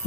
ภาย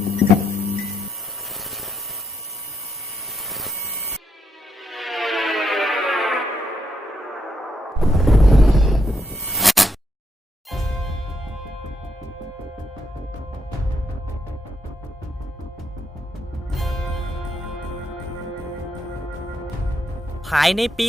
ในปี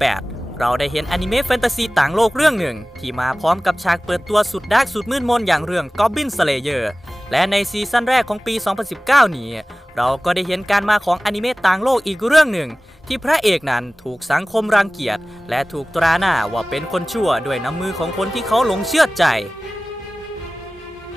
2018 เราได้เห็นอนิเมะแฟนตาซีต่างโลกเรื่องหนึ่ง ที่มาพร้อมกับฉากเปิดตัวสุดดาร์กสุดมืดมนอย่างเรื่อง Goblin Slayer และในซีซั่นแรกของปี 2019 นี้ เราก็ได้เห็นการมาของอนิเมะต่างโลกอีกเรื่องหนึ่ง ที่พระเอกนั้นถูกสังคมรังเกียจ และถูกตราหน้าว่าเป็นคนชั่วด้วยน้ำมือของคนที่เขาหลงเชื่อใจ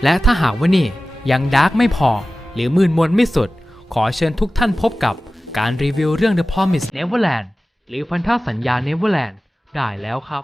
และถ้าหากว่านี่ยังดาร์กไม่พอ หรือมืดมนไม่สุด ขอเชิญทุกท่านพบกับการรีวิวเรื่อง The Promised Neverland หรือพันธสัญญา Neverland ได้แล้วครับ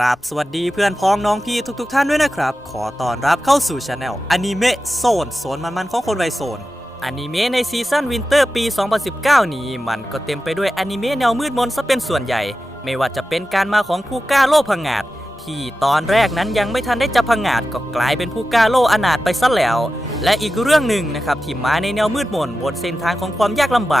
ราบสวัสดีเพื่อนพ้องน้องพี่ทุกๆทท่านด้วยนะครับ ขอต้อนรับเข้าสู่ช anel อนิเมะโซนโซนมันๆของคนวัยโซนอนิเมะในซีซั่นวินเตอร์ปี 2019 นี้ มันก็เต็มไปด้วยอนิเมะแนวมืดมนซะเป็นส่วนใหญ่ ไม่ว่าจะเป็นการมาของผู้กล้าโลภพังาดที่ตอนแรกนั้นยังไม่ทันได้จับพังงาดก็กลายเป็นผู้กล้าโลอนาถไปซะแล้ว และอีกเรื่องหนึ่งนะครับที่มาในแนวมืดมนบนเส้นทางของความยากลำบา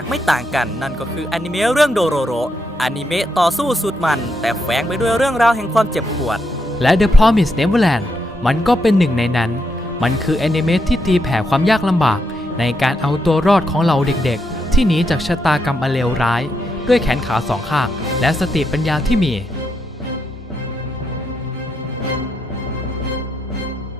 กไม่ต่างกัน นั่นก็คืออนิเมะเรื่องโดโรโร อนิเมะต่อสู้สุดมัน แต่แฝงไปด้วยเรื่องราวแห่งความเจ็บปวด และ The Promised Neverland มันก็เป็นหนึ่งในนั้น มันคือแอนิเมะที่ตีแผ่ความยากลำบาก ในการเอาตัวรอดของเราเด็กๆ ที่หนีจากชะตากรรมอเลวร้าย ด้วยแขนขาสองข้าง และสติปัญญาที่มี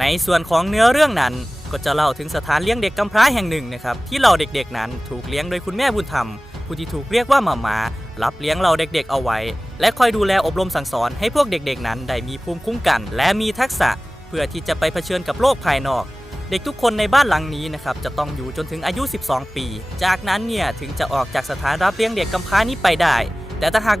ในส่วนของเนื้อเรื่องนั้น ก็จะเล่าถึงสถานเลี้ยงเด็กกำพร้าแห่งหนึ่งนะครับที่เราเด็กๆนั้นถูกเลี้ยงโดยคุณแม่บุญธรรม ผู้ที่ถูกเรียกว่าหมามารับเลี้ยงเราเด็กๆเอาไว้ และคอยดูแลอบรมสั่งสอนให้พวกเด็กๆ นั้นได้มีภูมิคุ้มกัน และมีทักษะ เพื่อที่จะไปเผชิญกับโลกภายนอก เด็กทุกคนในบ้านหลังนี้นะครับจะต้องอยู่จนถึงอายุ 12 ปี จากนั้นเนี่ยถึงจะออกจากสถานรับเลี้ยงเด็กกำพร้านี้ไปได้ แต่ถ้าหาก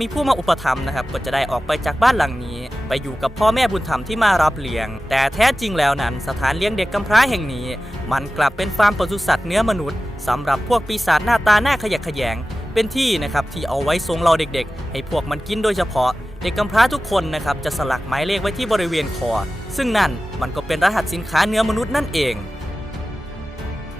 มีผู้มาอุปถัมภ์นะครับก็จะได้ออกไปจากบ้านหลังนี้ ไปอยู่กับพ่อแม่บุญธรรมที่มารับเลี้ยง แต่แท้จริงแล้วนั้น สถานเลี้ยงเด็กกำพร้าแห่งนี้ มันกลับเป็นฟาร์มปศุสัตว์เนื้อมนุษย์สำหรับพวกปีศาจหน้าตาหน้าขยะแขยง เป็นที่นะครับที่เอาไว้ทรงเราเด็กๆ ให้พวกมันกินโดยเฉพาะ เด็กกำพร้าทุกคนนะครับจะสลักหมายเลขไว้ที่บริเวณคอ ซึ่งนั่นมันก็เป็นรหัสสินค้าเนื้อมนุษย์นั่นเอง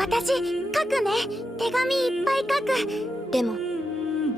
私書くね手紙いっぱい書くでも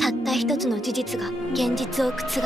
たった一つの事実が現実を覆す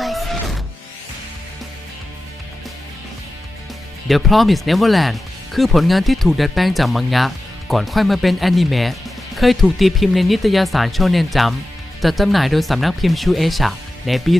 The Promised Neverland คือผลงานที่ถูกดัดแปลงจากมังงะ ก่อนค่อยมาเป็นแอนิเมะ เคยถูกตีพิมพ์ในนิตยสารโชเนนจัมจัดจำหน่ายโดยสำนักพิมพ์ชูเอชาในปี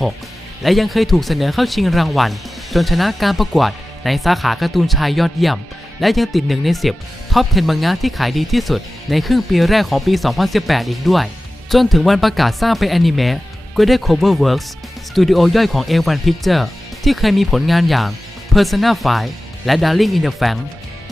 2016 และยังเคยถูกเสนอเข้าชิงรางวัล จนชนะการประกวดในสาขาการ์ตูนชายยอดเยี่ยม และยังติดหนึ่งใน 10 ท็อป 10 มังงะที่ขายดีที่สุด ในครึ่งปีแรกของปี 2018 อีกด้วย จนถึงวันประกาศสร้างเป็นแอนิเมะก็ได้ Coverworks สตูดิโอย่อยของ A1 Picture ที่เคยมีผลงานอย่าง Persona 5 และ Darling in the Franxx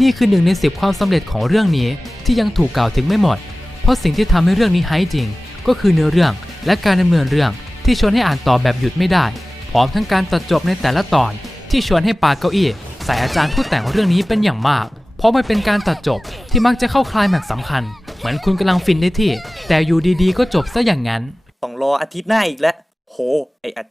นี่คือหนึ่งใน10ความสำเร็จของเรื่องนี้ที่ยังถูกกล่าวถึงไม่หมด เพราะสิ่งที่ทำให้เรื่องนี้ไฮจริง ก็คือเนื้อเรื่องและการดำเนินเรื่องที่ชวนให้อ่านต่อแบบหยุดไม่ได้ พร้อมทั้งการตัดจบในแต่ละตอน ที่ชวนให้ปาเก้าอี้ใส่อาจารย์ผู้แต่งเรื่องนี้เป็นอย่างมาก เพราะมันเป็นการตัดจบที่มักจะเข้าคลายแม็กสำคัญ เหมือนคุณกำลังฟินได้ที่ แต่อยู่ดีๆ ก็จบซะอย่างนั้น ต้องรออาทิตย์หน้าอีกแล้ว โห ไออา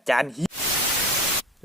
จารย์ฮิ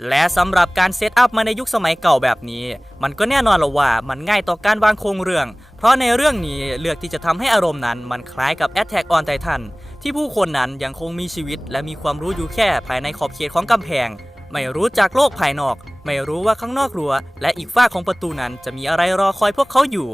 และสำหรับการเซตอัพมาในยุคสมัยเก่าแบบนี้ มันก็แน่นอนแล้วว่ามันง่ายต่อการวางโครงเรื่อง เพราะในเรื่องนี้เลือกที่จะทำให้อารมณ์นั้นมันคล้ายกับ Attack on Titan ที่ผู้คนนั้นยังคงมีชีวิต และมีความรู้อยู่แค่ภายในขอบเขตของกำแพง ไม่รู้จากโลกภายนอก ไม่รู้ว่าข้างนอกรั้วและอีกฝ้ากของประตูนั้นจะมีอะไรรอคอยพวกเขาอยู่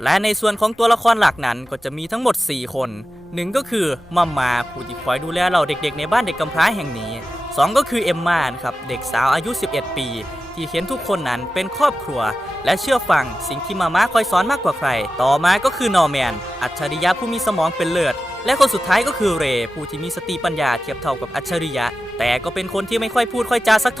และในส่วนของตัวละครหลักนั้นก็จะมีทั้งหมด 4 คนหนึ่งก็คือมัมมาผู้ที่คอยดูแลเราเด็กๆ ในบ้านเด็กกำพร้าแห่งนี้ 2 ก็คือเอมมานครับเด็กสาวอายุ 11 ปี ที่เห็นทุกคนนั้นเป็นครอบครัว และเชื่อฟังสิ่งที่มาม่าคอยสอนมากกว่าใคร ต่อมาก็คือนอร์แมน อัจฉริยะผู้มีสมองเป็นเลิศและคนสุดท้ายก็คือเรย์ผู้ที่มีสติปัญญาเทียบเท่ากับอัจฉริยะ แต่ก็เป็นคนที่ไม่ค่อยพูดค่อยจาสักเ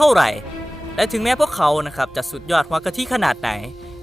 ท่าไหร่ และถึงแม้พวกเขานะครับจะสุดยอดหัวกะทิขนาดไหน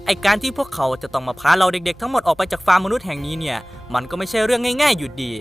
ไอการที่พวกเขาจะต้องมาพาเราเด็กๆ ทั้งหมดออกไปจากฟาร์มมนุษย์แห่งนี้เนี่ย มันก็ไม่ใช่เรื่องง่ายๆ อยู่ดี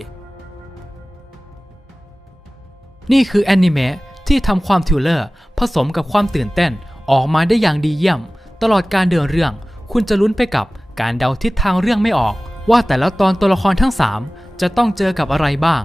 นี่คือแอนิเมะที่ทำความทริลเลอร์ผสมกับความตื่นเต้นออกมาได้อย่างดีเยี่ยม ตลอดการเดินเรื่อง คุณจะลุ้นไปกับการเดาทิศทางเรื่องไม่ออก ว่าแต่ละตอนตัวละครทั้ง 3 จะต้องเจอกับอะไรบ้าง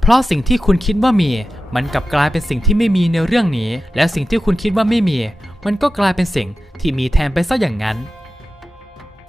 เพราะสิ่งที่คุณคิดว่ามี มันกลับกลายเป็นสิ่งที่ไม่มีในเรื่องนี้ และสิ่งที่คุณคิดว่าไม่มี มันก็กลายเป็นสิ่งที่มีแทนไปซะอย่างนั้น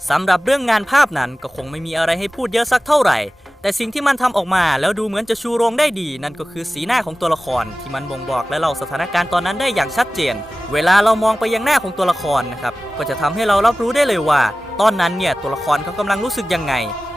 สำหรับเรื่องงานภาพนั้นก็คงไม่มีอะไรให้พูดเยอะสักเท่าไหร่ แต่สิ่งที่มันทำออกมาแล้วดูเหมือนจะชูโรงได้ดี นั่นก็คือสีหน้าของตัวละครที่มันบ่งบอกและเล่าสถานการณ์ตอนนั้นได้อย่างชัดเจน เวลาเรามองไปยังหน้าของตัวละครนะครับก็จะทำให้เรารับรู้ได้เลยว่า ตอนนั้นเนี่ยตัวละครเขากำลังรู้สึกยังไง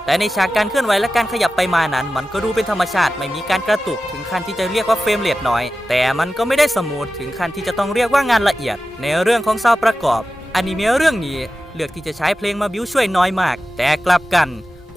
และในฉากการเคลื่อนไหวและการขยับไปมานั้น มันก็ดูเป็นธรรมชาติไม่มีการกระตุกถึงขั้นที่จะเรียกว่าเฟรมเรทน้อย แต่มันก็ไม่ได้สมูทถึงขั้นที่จะต้องเรียกว่างานละเอียด ในเรื่องของซาวประกอบอนิเมะเรื่องนี้ เลือกที่จะใช้เพลงมาบิ้วช่วยน้อยมาก แต่กลับกัน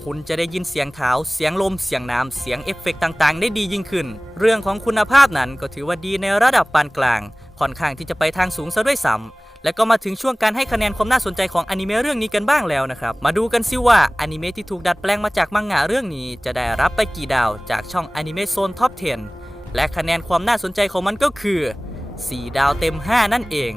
คุณจะได้ยินเสียงเท้าเสียงลม เสียงน้ำ เสียงเอฟเฟกต์ต่างๆ ได้ดียิ่งขึ้น เรื่องของคุณภาพนั้นก็ถือว่าดีในระดับปานกลาง ค่อนข้างที่จะไปทางสูงซะด้วยซ้ำและก็มาถึงช่วงการให้คะแนนความน่าสนใจของอนิเมะเรื่องนี้กันบ้างแล้วนะครับ มาดูกันซิว่าอนิเมะที่ถูกดัดแปลงมาจากมังงะเรื่องนี้ จะได้รับไปกี่ดาวจากช่องอนิเมะโซนท็อป 10 และคะแนนความน่าสนใจของมันก็คือ 4 ดาวเต็ม 5 นั่นเอง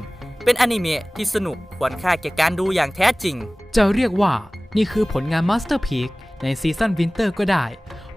เป็นอนิเมะที่สนุกควรค่าแก่การดูอย่างแท้จริง จะเรียกว่านี่คือผลงานมาสเตอร์พี e ในซีซั่นวินเตอร์ก็ได้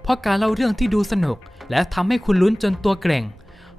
เพราะการเล่าเรื่องที่ดูสนุก และทำให้คุณลุ้นจนตัวเกร็ง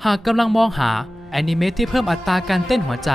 หากกำลังมองหาแอนิเมะที่เพิ่มอัตราการเต้นหัวใจ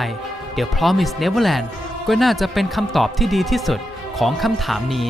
The Promise Neverland ก็น่าจะเป็นคำตอบที่ดีที่สุดของคำถามนี้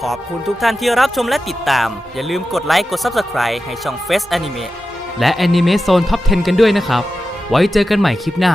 ขอบคุณทุกท่านที่รับชมและติดตาม อย่าลืมกดไลค์ กด Subscribe ให้ช่อง Face Anime และแอนิเมะโซนท็อป10 กันด้วยนะครับ ไว้เจอกันใหม่คลิปหน้า